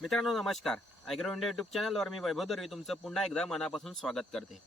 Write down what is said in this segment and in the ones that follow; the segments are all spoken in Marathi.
मित्रांनो नमस्कार. ॲग्रो इंडिया युट्यूब चॅनलवर मी वैभव दर्वी तुमचं पुन्हा एकदा मनापासून स्वागत करते.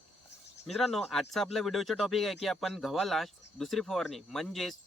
मित्रांनो आजचा आपला व्हिडिओचा टॉपिक आहे की आपण गव्हाला दुसरी फवारणी म्हणजेच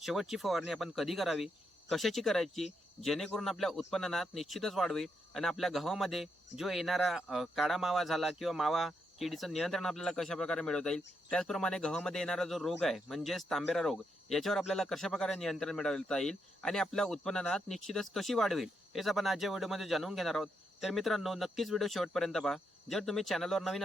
शेवटची फवारणी आपण कधी करावी कशाची करायची जेणेकरून आपल्या उत्पन्नात निश्चितच वाढवी आणि आपल्या गव्हामध्ये जो येणारा काळा मावा झाला किंवा मावा किडीचं नियंत्रण आपल्याला कशा प्रकारे मिळवता येईल? त्याचप्रमाणे गव्हामध्ये येणारा जो रोग आहे म्हणजेच तांबेरा रोग याच्यावर आपल्याला कशा प्रकारे नियंत्रण मिळवता येईल आणि आपल्या उत्पन्नात निश्चितच कशी वाढवेल हेच आपण आजच्या व्हिडिओमध्ये जाणून घेणार आहोत. तर मित्रांनो नक्कीच व्हिडिओ शेवटपर्यंत पहा. जर तुम्ही चॅनलवर नवीन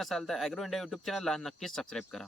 असाल तर ॲग्रो इंडिया युट्यूब चॅनलला नक्कीच सबस्क्राईब करा.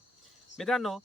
मित्रांनो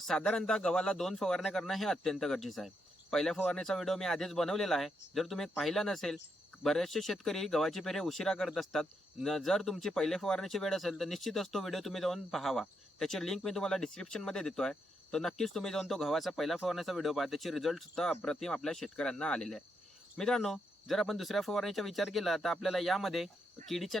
साधारणतः गव्हाला दोन फवारण्या करणं हे अत्यंत गरजेचं आहे. पहिल्या फवारणीचा व्हिडिओ मी आधीच बनवलेला आहे. जर तुम्ही पाहिला नसेल बरेचसे शेतकरी गव्हाची पेरे उशिरा करत असतात. न जर तुमची पहिले फवारण्याची वेळ असेल तर निश्चितच तो व्हिडिओ तुम्ही जाऊन पाहावा. त्याची लिंक मी तुम्हाला डिस्क्रिप्शनमध्ये देतो आहे. तर नक्कीच तुम्ही जाऊन तो गव्हाचा पहिला फवारण्याचा व्हिडिओ पहा. त्याचे रिझल्टसुद्धा अप्रतिम आपल्या शेतकऱ्यांना आलेले आहे. मित्रांनो जर आपण दुसऱ्या फवारणीचा विचार केला तर आपल्याला यामध्ये किडीच्या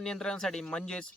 नियंत्रणासाठी म्हणजेच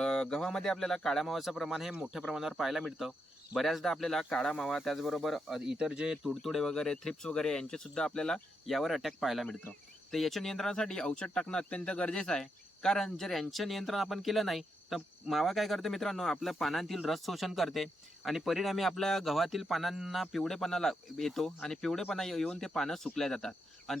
गव्हामध्ये आपल्याला काळ्या मावाचं प्रमाण हे मोठ्या प्रमाणावर पाहायला मिळतं. बऱ्याचदा आपल्याला काळा मावा त्याचबरोबर इतर जे तुडतुडे वगैरे थ्रिप्स वगैरे यांचेसुद्धा आपल्याला यावर अटॅक पाहायला मिळतं. तर याच्या नियंत्रणासाठी औषध टाकणं अत्यंत गरजेचं आहे. कारण जर यांचं नियंत्रण आपण केलं नाही तर मावा काय करते मित्रांनो आपल्या पानांतील रस शोषण करते आणि परिणामी आपल्या गव्हातील पानांना पिवळेपणा ला- येतो आणि पिवळेपणा येऊन ते पानं सुकल्या जातात. आणि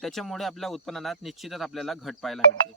त्याच्यामुळे आपल्या उत्पन्नात निश्चितच आपल्याला घट पाहायला मिळते.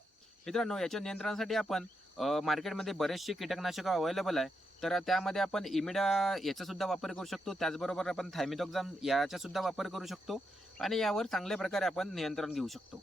मित्रांनो याच्या नियंत्रणासाठी आपण मार्केटमध्ये बरेचसे कीटकनाशकं अवेलेबल आहे. तर त्यामध्ये आपण इमिडा याचासुद्धा वापर करू शकतो. त्याचबरोबर आपण थायमिडॉक्झाम याचासुद्धा वापर करू शकतो. आणि यावर चांगल्या प्रकारे आपण नियंत्रण घेऊ शकतो.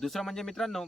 दुसरं म्हणजे मित्रांनो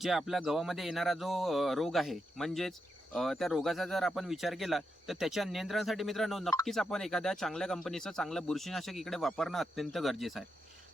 जे आपल्या गव्हामध्ये येणारा जो रोग आहे म्हणजेच त्या रोगाचा जर आपण विचार केला तर त्याच्या नियंत्रणासाठी मित्रांनो नक्कीच आपण एखाद्या चांगल्या कंपनीचं चांगलं बुरशीनाशक इकडे वापरणं अत्यंत गरजेचं आहे.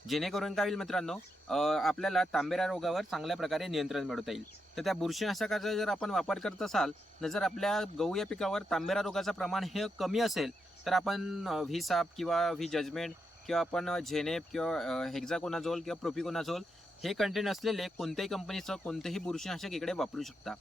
जेणेकरून काय होईल मित्रांनो आपल्याला तांबेरा रोगावर चांगल्या प्रकारे नियंत्रण मिळवता येईल. तर त्या बुरशीनाशकाचा जर आपण वापर करत असाल तर जर आपल्या गहू या पिकावर तांबेरा रोगाचं प्रमाण हे कमी असेल तर आपण व्ही साप किंवा व्ही जजमेंट किंवा आपण झेनेप किंवा हेक्झाकोनाझोल किंवा प्रोपिकोनाझोल हे कंटेंट असलेले कोणत्याही कंपनीचं कोणतेही बुरशीनाशक इकडे वापरू शकता.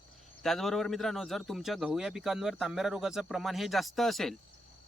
त्याचबरोबर मित्रांनो जर तुमच्या गहू या पिकांवर तांबेरा रोगाचं प्रमाण हे जास्त असेल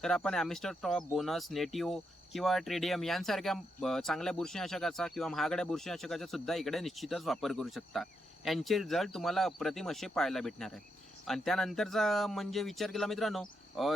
तर आपण ॲमिस्टर टॉप बोनस नेटिओ किंवा ट्रेडियम यांसारख्या चांगल्या बुरशीनाशकाचा किंवा महागड्या बुरशीनाशकाचा सुद्धा इकडे निश्चितच वापर करू शकता. यांचे रिझल्ट तुम्हाला अप्रतिम असे पाहायला भेटणार आहे. आणि त्यानंतरचा म्हणजे विचार केला मित्रांनो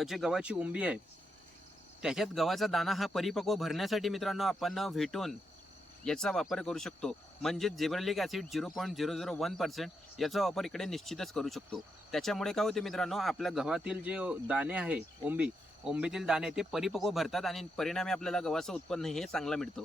जे गव्हाची उंबी आहे त्याच्यात गव्हाचा दाणा हा परिपक्व भरण्यासाठी मित्रांनो आपण व्हेटोन याचा वापर करू शकतो. म्हणजेच gibberellic acid zero point zero zero one percent याचा वापर इकडे निश्चितच करू शकतो. त्याच्यामुळे काय होते मित्रांनो आपल्या गव्हातील जे दाणे आहे ओंबी ओंबीतील दाणे ते परिपक्व भरतात आणि परिणामी आपल्याला गव्हाचं उत्पन्न हे चांगलं मिळतं.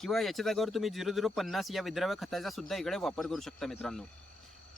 किंवा याच्या जागेवर तुम्ही झिरो झिरो पन्नास या विद्राव्य खताचा सुद्धा इकडे वापर करू शकता मित्रांनो.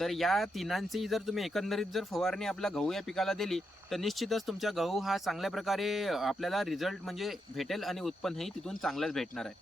तर या तिनांची जर तुम्ही एकंदरीत जर फवारणी आपल्या गहू या पिकाला दिली तर निश्चितच तुमचा गहू हा चांगल्या प्रकारे आपल्याला रिझल्ट म्हणजे भेटेल आणि उत्पन्नही तिथून चांगलंच भेटणार आहे.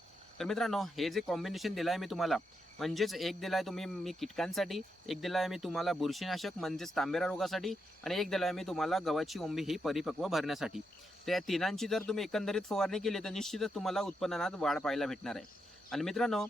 तर मित्रांनो हे जे कॉम्बिनेशन दिलं आहे मी तुम्हाला म्हणजेच एक दिला आहे तुम्ही मी कीटकांसाठी एक दिला आहे मी तुम्हाला बुरशीनाशक म्हणजेच तांबेरा रोगासाठी आणि एक दिला आहे मी तुम्हाला गव्हाची ओंबी ही परिपक्व भरण्यासाठी. तर या तिनांची जर तुम्ही एकंदरीत फवारणी केली तर निश्चितच तुम्हाला उत्पन्नात वाढ पाहायला भेटणार आहे. आणि मित्रांनो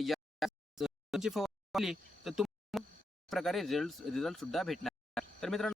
या फवारणी तर तुम्हाला प्रकारे रिझल्ट रिझल्ट सुद्धा भेटणार. तर मित्रांनो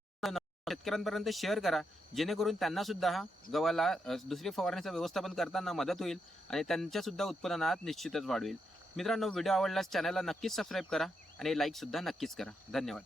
शेतकऱ्यांपर्यंत शेअर करा. जेणेकरून त्यांना सुद्धा हा गव्हाला दुसरी फवारण्याचं व्यवस्थापन करताना मदत होईल आणि त्यांच्या सुद्धा उत्पादनात निश्चितच वाढ होईल. मित्रांनो व्हिडिओ आवडल्यास चॅनलला नक्कीच सबस्क्राईब करा आणि लाईकसुद्धा नक्कीच करा. धन्यवाद.